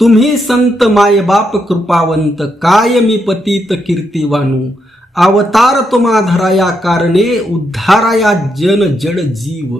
तुम्ही संत मायबाप कृपावंत काय मी पतित कीर्तिवानू अवतार तुम्हा धराया कारणे उद्धाराया जन जड जीव.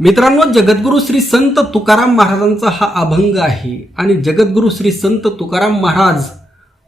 मित्रांनो जगद्गुरु श्री संत तुकाराम महाराजांचा हा अभंग आहे आणि जगद्गुरु श्री संत तुकाराम महाराज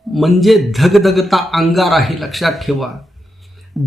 म्हणजे धगधगता अंगार आहे लक्षात ठेवा.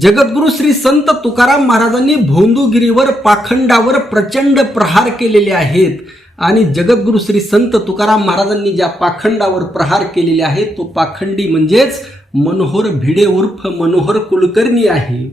जगद्गुरु श्री संत तुकाराम महाराजांनी भोंदूगिरीवर पाखंडावर प्रचंड प्रहार केलेले आहेत. आणि जगद्गुरु श्री संत तुकाराम महाराजांनी ज्या पाखंडावर प्रहार केलेले आहेत तो पाखंडी म्हणजेच मनोहर भिडे उर्फ मनोहर कुलकर्णी आहे.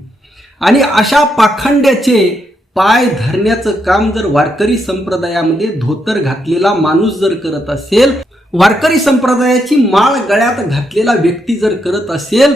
आणि अशा पाखंड्याचे पाय धरण्याचं काम जर वारकरी संप्रदायामध्ये धोतर घातलेला माणूस जर करत असेल वारकरी संप्रदायाची माळ गळ्यात घातलेला व्यक्ती जर करत असेल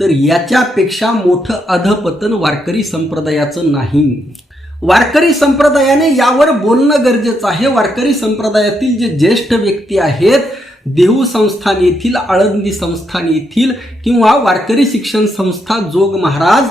तर याच्यापेक्षा मोठं अधपतन वारकरी संप्रदायाचं नाही. वारकरी संप्रदायाने यावर बोलणं गरजेचं आहे. वारकरी संप्रदायातील जे ज्येष्ठ व्यक्ती आहेत देहू संस्थान येथील आळंदी संस्थान येथील किंवा वारकरी शिक्षण संस्था जोग महाराज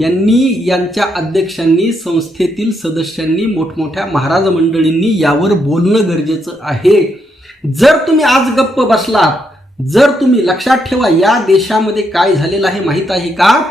यांनी यांच्या अध्यक्षांनी संस्थेतील सदस्यांनी मोठमोठ्या महाराज मंडळींनी यावर बोलणं गरजेचं आहे. जर तुम्ही आज गप्प बसलात जर तुम्ही लक्षात ठेवा या देशामध्ये काय झालेलं आहे माहीत आहे का?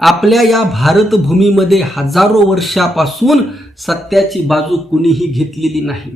आपल्या या भारतभूमीमध्ये हजारो वर्षापासून सत्याची बाजू कुणीही घेतलेली नाही.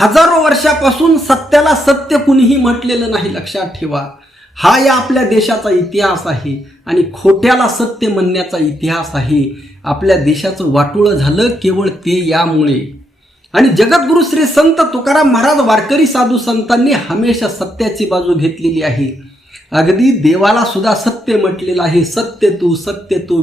हजारो वर्षापासून सत्याला सत्य कुणीही म्हटलेलं नाही लक्षात ठेवा. हा या आपल्या देशाचा इतिहास आहे आणि खोट्याला सत्य म्हणण्याचा इतिहास आहे. आपल्या देशाचं वाटोळं झालं केवळ ते यामुळे. आणि जगद्गुरु श्री संत तुकाराम महाराज वारकरी साधू संतांनी हमेशा सत्याची बाजू घेतलेली आहे. अगदी देवाला सुद्धा सत्य म्हटलेलं आहे सत्य तू सत्य तू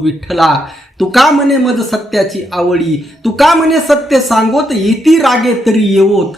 विठ्ठला. तू का म्हणे मज सत्याची आवडी? तू का म्हणे सत्य सांगोत? येती रागे तरी येवोत.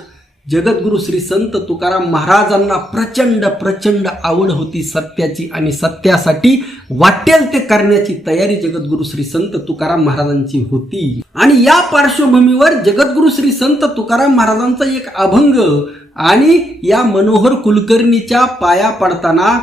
जगद्गुरु श्री संत तुकाराम महाराजांना प्रचंड प्रचंड आवड होती सत्याची आणि सत्यासाठी वाटेल ते करण्याची तयारी जगद्गुरु श्री संत तुकाराम महाराजांची होती. आणि या पार्श्वभूमीवर जगद्गुरु श्री संत तुकाराम महाराजांचा एक अभंग आणि या मनोहर कुलकर्णीच्या पाया पडताना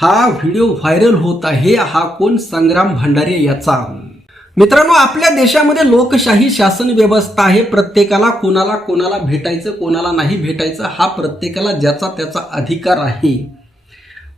हा व्हिडिओ व्हायरल होत आहे हा कोण? संग्राम भांडारे याचा. मित्रांनो आपल्या देशामध्ये लोकशाही शासन व्यवस्था आहे. प्रत्येकाला कोणाला कोणाला भेटायचं कोणाला नाही भेटायचं हा प्रत्येकाला ज्याचा त्याचा अधिकार आहे.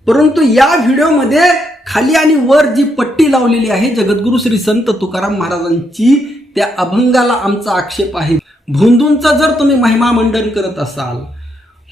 परंतु या व्हिडिओमध्ये खाली आणि वर जी पट्टी लावलेली आहे जगद्गुरु श्री संत तुकाराम महाराजांची त्या अभंगाला आमचा आक्षेप आहे. भोंदूंचा जर तुम्ही महिमा मंडन करत असाल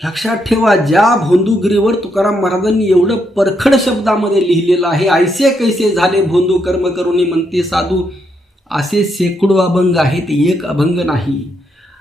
लक्षात ठेवा ज्या भोंदूगिरीवर तुकाराम महाराजांनी एवढं परखड शब्दामध्ये लिहिलेलं आहे ऐसे कैसे झाले भोंदू कर्म करून म्हणते साधू असे शेकडो अभंग आहेत एक अभंग नाही.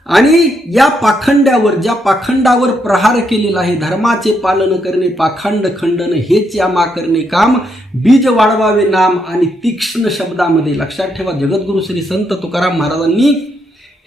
आणि या पाखंड्यावर ज्या पाखंडावर प्रहार केलेला आहे धर्माचे पालन करणे पाखंड खंडन हेच या मा करणे काम बीज वाढवावे नाम आणि तीक्ष्ण शब्दामध्ये लक्षात ठेवा जगद्गुरु श्री संत तुकाराम महाराजांनी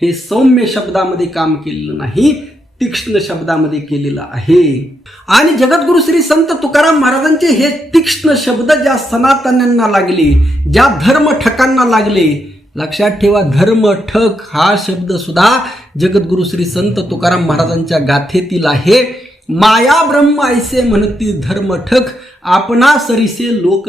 हे सौम्य शब्दामध्ये काम केलेलं नाही. तीक्ष्ण शब्दामध्ये केलेलं आहे. आणि जगद्गुरु श्री संत तुकाराम महाराजांचे हे तीक्ष्ण शब्द ज्या सनातन्यांना लागले ज्या धर्म ठकांना लागले लक्षात ठेवा धर्म ठक हा शब्द सुद्धा जगद्गुरु श्री संत तुकाराम महाराजांच्या गाथेतील आहे. माया ब्रह्म ऐसे म्हणती धर्म ठक आपणा सरीसे लोक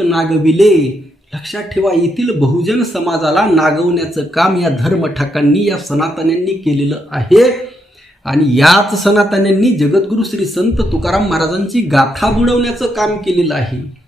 नागविले. लक्षात ठेवा येथील बहुजन समाजाला नागवण्याचं काम या धर्म ठकांनी या सनातन्यांनी केलेलं आहे. आणि याच सनातन्यांनी जगद्गुरु श्री संत तुकाराम महाराजांची गाथा बुडवण्याचं काम केलेलं आहे.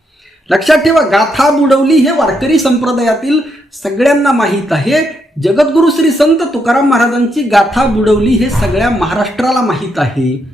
लक्षात ठेवा गाथा बुडवली हे वारकरी संप्रदायातील सगळ्यांना माहीत आहे. जगद्गुरु श्री संत तुकाराम महाराजांची गाथा बुडवली हे सगळ्या महाराष्ट्राला माहीत आहे.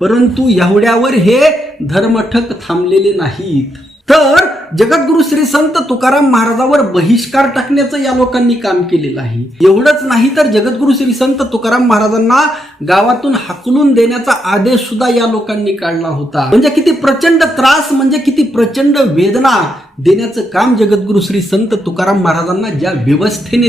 परंतु एवढ्यावर हे धर्मठक थांबलेले नाहीत. तर जगद्गुरु श्री संत तुकाराम महाराजावर बहिष्कार टाकण्याचं या लोकांनी काम केलेलं आहे. एवढंच नाही तर जगद्गुरु श्री संत तुकाराम महाराजांना गावातून हाकलून देण्याचा आदेश सुद्धा या लोकांनी काढला होता. म्हणजे किती प्रचंड त्रास म्हणजे किती प्रचंड वेदना देण्याचं काम जगद्गुरु श्री संत तुकाराम महाराजांना ज्या व्यवस्थेने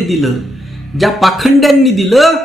दिलं ज्या पाखंड्यांनी दिलं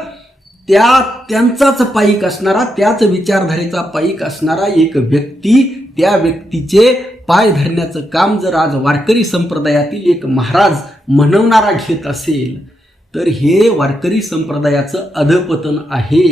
त्या त्यांचाच पाईक असणारा त्याच विचारधारेचा पाईक असणारा एक व्यक्ती त्या व्यक्तीचे पाय धरण्याचं काम जर आज वारकरी संप्रदायातील एक महाराज म्हणवणारा घेत असेल तर हे वारकरी संप्रदायाचं अधपतन आहे.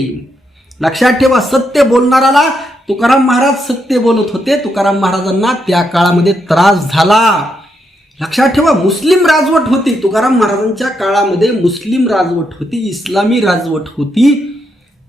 लक्षात ठेवा सत्य बोलणाराला तुकाराम महाराज सत्य बोलत होते. तुकाराम महाराजांना त्या काळामध्ये त्रास झाला. लक्षात ठेवा मुस्लिम राजवट होती. तुकाराम महाराजांच्या काळामध्ये मुस्लिम राजवट होती इस्लामी राजवट होती.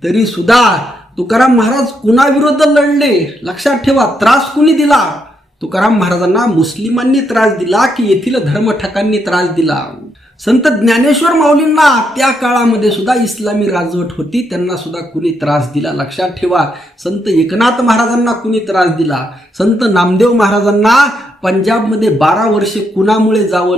तरी सुद्धा तुकाराम महाराज कुणाविरुद्ध लढले? लक्षात ठेवा त्रास कुणी दिला? तुकाराम महाराजांना मुस्लिमांनी त्रास दिला की येथील धर्मठकांनी त्रास दिला. संत ज्ञानेश्वर माऊलींना त्या काळामध्ये सुद्धा इस्लामी राजवट होती. त्यांना सुद्धा कुणी त्रास दिला? लक्षात ठेवा. संत एकनाथ महाराजांना कुणी त्रास दिला? संत नामदेव महाराजांना पंजाबमध्ये बारा वर्षे कुणामुळे जावं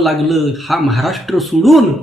लागलं? हा महाराष्ट्र सोडून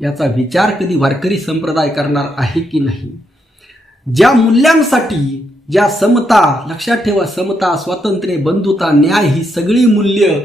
याचा विचार कधी वारकरी संप्रदाय करणार आहे की नाही? ज्या मूल्यांसाठी ज्या समता लक्षात ठेवा समता स्वातंत्र्य बंधुता न्याय ही सगळी मूल्य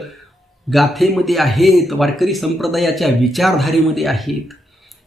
गाथेमध्ये आहेत वारकरी संप्रदायाच्या विचारधारेमध्ये आहेत.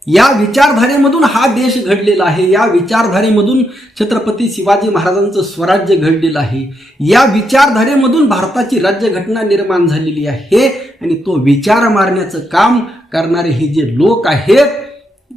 या विचारधारेमधून हा देश घडलेला आहे या विचारधारेमधून छत्रपती शिवाजी महाराजांचं स्वराज्य घडलेलं आहे. या विचारधारेमधून भारताची राज्यघटना निर्माण झालेली आहे आणि तो विचार मारण्याचं काम करणारे हे जे लोक आहेत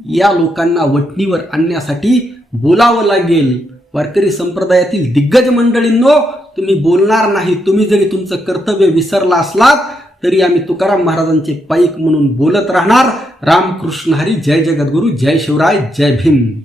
या लोकांना वटणीवर आणण्यासाठी बोलावं लागेल. वारकरी संप्रदायातील दिग्गज मंडळींनो तुम्ही बोलणार नाही तुम्ही जरी तुमचं कर्तव्य विसरला असलात तरी आम्ही तुकाराम महाराजांचे पाईक म्हणून बोलत राहणार. रामकृष्ण हरी जय जगद्गुरु जय शिवराय जय भीम.